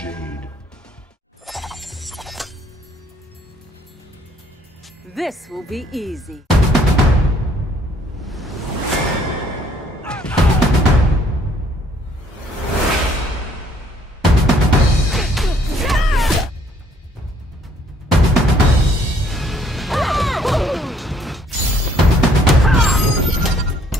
Jade. This will be easy.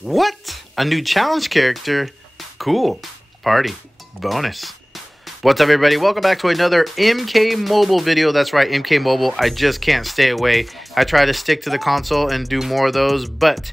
What? A new challenge character? Cool. Party. Bonus. What's up, everybody? Welcome back to another MK Mobile video. That's right, MK Mobile. I just can't stay away. I try to stick to the console and do more of those, but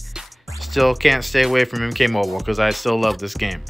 still can't stay away from MK Mobile because I still love this game.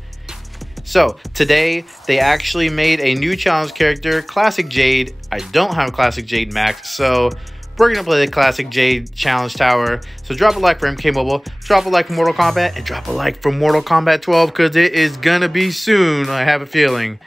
So, today they actually made a new challenge character, Klassic Jade. I don't have Klassic Jade Max, so we're gonna play the Klassic Jade Challenge Tower. So drop a like for MK Mobile, drop a like for Mortal Kombat, and drop a like for Mortal Kombat 12 because it is gonna be soon. I have a feeling.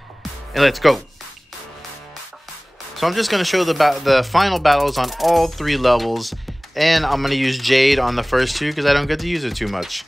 And let's go. So I'm just gonna show the the final battles on all three levels, and I'm gonna use Jade on the first two because I don't get to use it too much.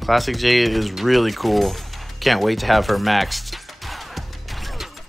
Klassic Jade is really cool. Can't wait to have her maxed.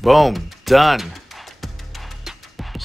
Boom, done.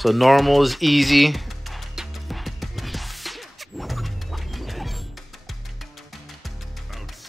So normal is easy.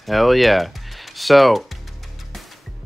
Hell yeah. So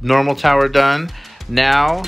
normal tower done. Now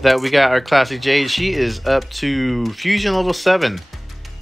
that we got our Klassic Jade, she is up to fusion level 7.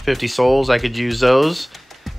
50 souls, I could use those.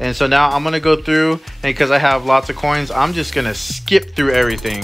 And so now I'm gonna go through and because I have lots of coins, I'm just gonna skip through everything.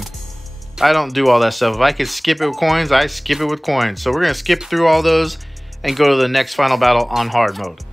I don't do all that stuff. If I could skip it with coins, I skip it with coins. So we're gonna skip through all those and go to the next final battle on hard mode.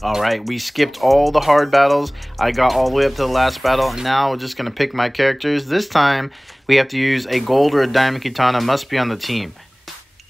All right, we skipped all the hard battles. I got all the way up to the last battle, and now we're just gonna pick my characters. This time, we have to use a gold or a diamond Kitana. Must be on the team.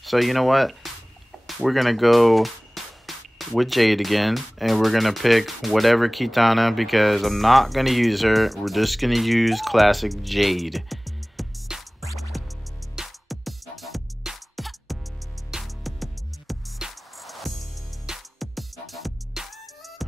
So you know what? We're gonna go with Jade again, and we're gonna pick whatever Kitana because I'm not gonna use her. We're just gonna use Klassic Jade.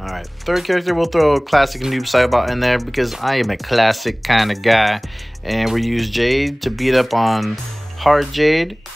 All right, third character, we'll throw a Klassic Noob Saibot in there because I am a classic kind of guy. And we'll use Jade to beat up on hard Jade.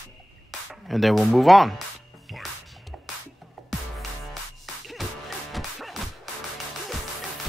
And then we'll move on.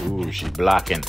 Ooh, she's blocking.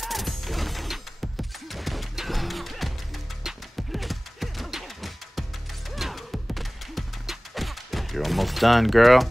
You're almost done, girl.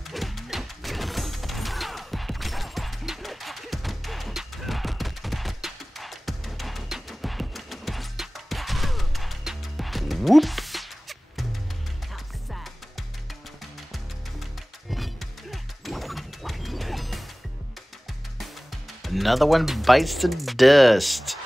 Another one bites the dust.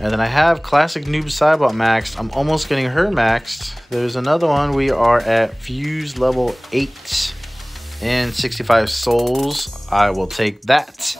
And then I have Klassic Noob Saibot maxed. I'm almost getting her maxed. There's another one. We are at Fuse level 8 and 65 souls. I will take that.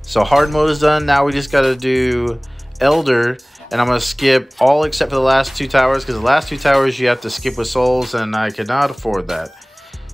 So hard mode is done. Now we just got to do Elder. And I'm going to skip all except for the last two towers. Because the last two towers you have to skip with souls. And I cannot afford that.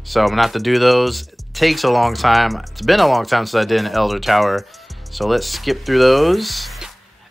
So I'm going to have to do those. Takes a long time. It's been a long time since I did an Elder Tower. So let's skip through those.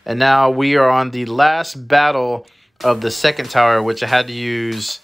And now we are on the last battle of the second tower, which I had to use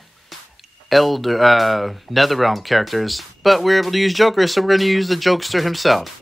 Elder uh, Netherrealm characters, but we're able to use Joker, so we're going to use the Jokester himself.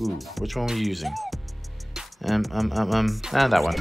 Ooh, which one are we using? Um, um, um, um, ah, that one.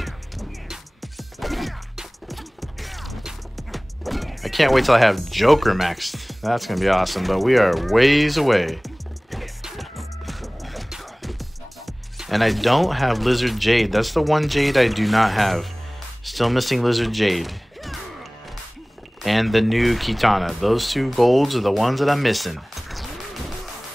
Can't wait till I have Joker maxed. That's to be awesome, but we are ways away. And I don't have Lizard Jade. That's the one Jade I do not have. Still missing Lizard Jade. And the new Kitana. Those two golds are the ones that I'm missing.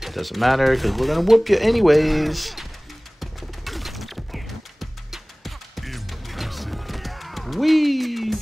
It doesn't matter because we're going to whoop you anyways. Wee!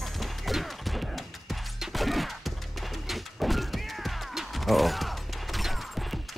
Uh-oh.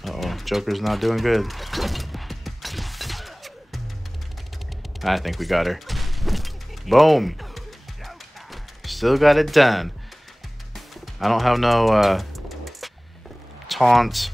Uh-oh. Joker's not doing good. I think we got her. Boom. Still got it done. I don't have no uh, taunt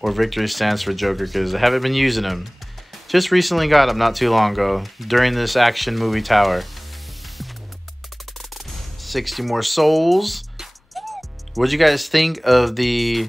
or victory stance for Joker because I haven't been using them. Just recently got them not too long ago during this action movie tower. 60 more souls. What'd you guys think of the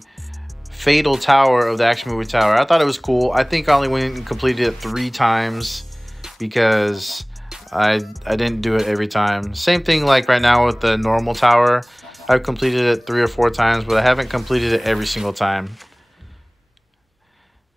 fatal tower of the action movie tower? I thought it was cool. I think I only went and completed it three times because I I didn't do it every time. Same thing like right now with the normal tower. I've completed it three or four times, but I haven't completed it every single time.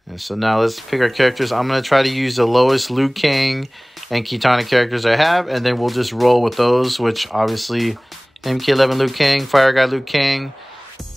And so now let's pick our characters. I'm going to try to use the lowest Liu Kang and Kitana characters I have, and then we'll just roll with those, which obviously MK11 Liu Kang, Fire God Liu Kang,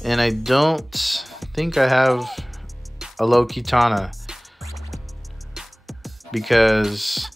and I don't think I have a low Kitana because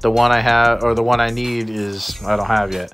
the one I have or the one I need is I don't have yet.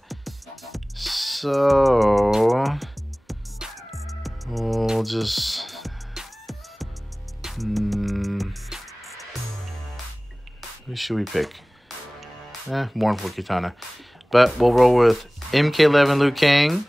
So we'll just hmm, who should we pick? Eh, Mournful Kitana. But we'll roll with MK11 Liu Kang.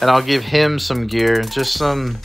And I'll give him some gear. Just some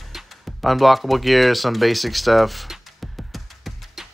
unblockable gear, some basic stuff.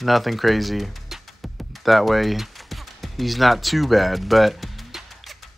Nothing crazy. That way he's not too bad. But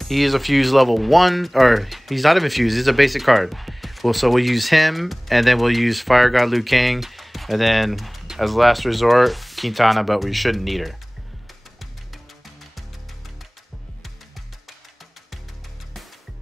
he is a fuse level 1. Or he's not even fuse. He's a basic card. Well, so we'll use him. And then we'll use Fire God Liu Kang. And then as last resort, Kitana. But we shouldn't need her.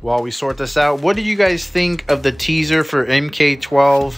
While we sort this out. What do you guys think of the teaser for MK12?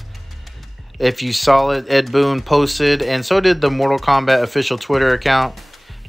If you saw it, Ed Boon posted, and so did the Mortal Kombat official Twitter account.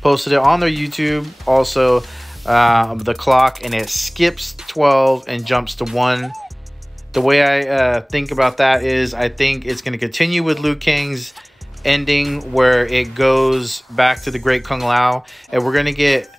Posted it on their YouTube. Also, uh, the clock, and it skips 12 and jumps to 1. The way I uh, think about that is I think it's going to continue with Liu Kang's ending where it goes back to the Great Kung Lao, and we're going to get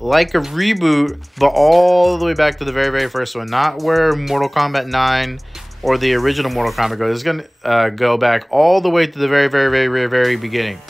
like a reboot, but all the way back to the very, very first one. Not where Mortal Kombat 9 or the original Mortal Kombat goes. It's going to uh, go back all the way to the very, very, very, very, very beginning.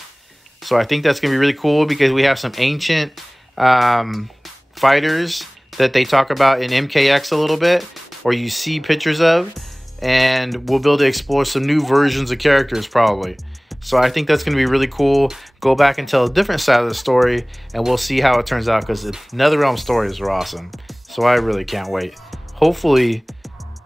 So I think that's going to be really cool because we have some ancient um, fighters that they talk about in MKX a little bit, or you see pictures of, and we'll be able to explore some new versions of characters probably. So I think that's going to be really cool. Go back and tell a different side of the story, and we'll see how it turns out because the NetherRealm stories are awesome. So I really can't wait. Hopefully,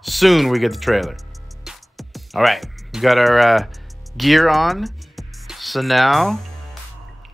soon we get the trailer. All right, we got our uh, gear on. So now,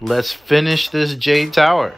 let's finish this Jade Tower.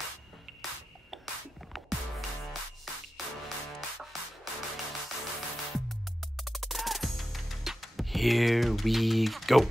Here we go.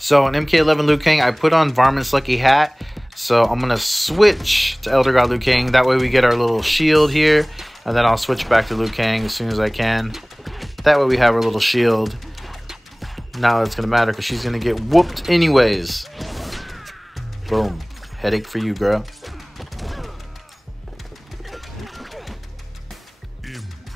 So an MK11 Liu Kang, I put on Varmint's Lucky Hat. So I'm going to switch to Elder God Liu Kang. That way we get our little shield here. And then I'll switch back to Liu Kang as soon as I can. That way we have our little shield. Now it's going to matter because she's going to get whooped anyways. Boom. Headache for you, girl.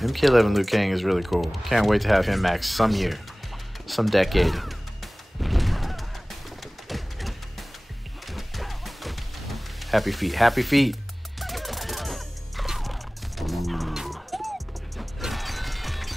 MK11 Liu Kang is really cool. Can't wait to have him max some year some decade. Happy feet, happy feet.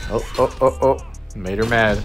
Oh, oh, oh, oh. Made her mad.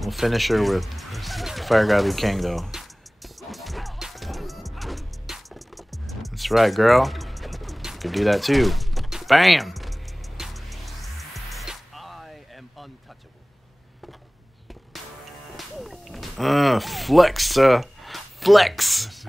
We'll finish her with Fire God Liu Kang, though. That's right, girl. You could do that, too. Bam! Flex, uh, flex.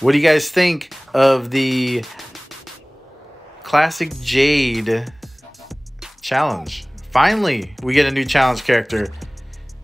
What do you guys think of the Klassic Jade challenge. Finally, we get a new challenge character.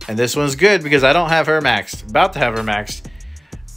And this one's good because I don't have her maxed. About to have her maxed.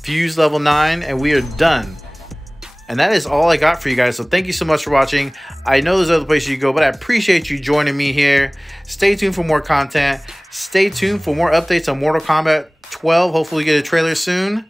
Fuse level 9, and we are done. And that is all I got for you guys. So thank you so much for watching. I know there's other places you go, but I appreciate you joining me here. Stay tuned for more content. Stay tuned for more updates on Mortal Kombat 12. Hopefully get a trailer soon.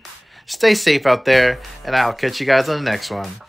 Stay safe out there, and I'll catch you guys on the next one.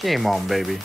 Game on, baby.